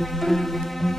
Música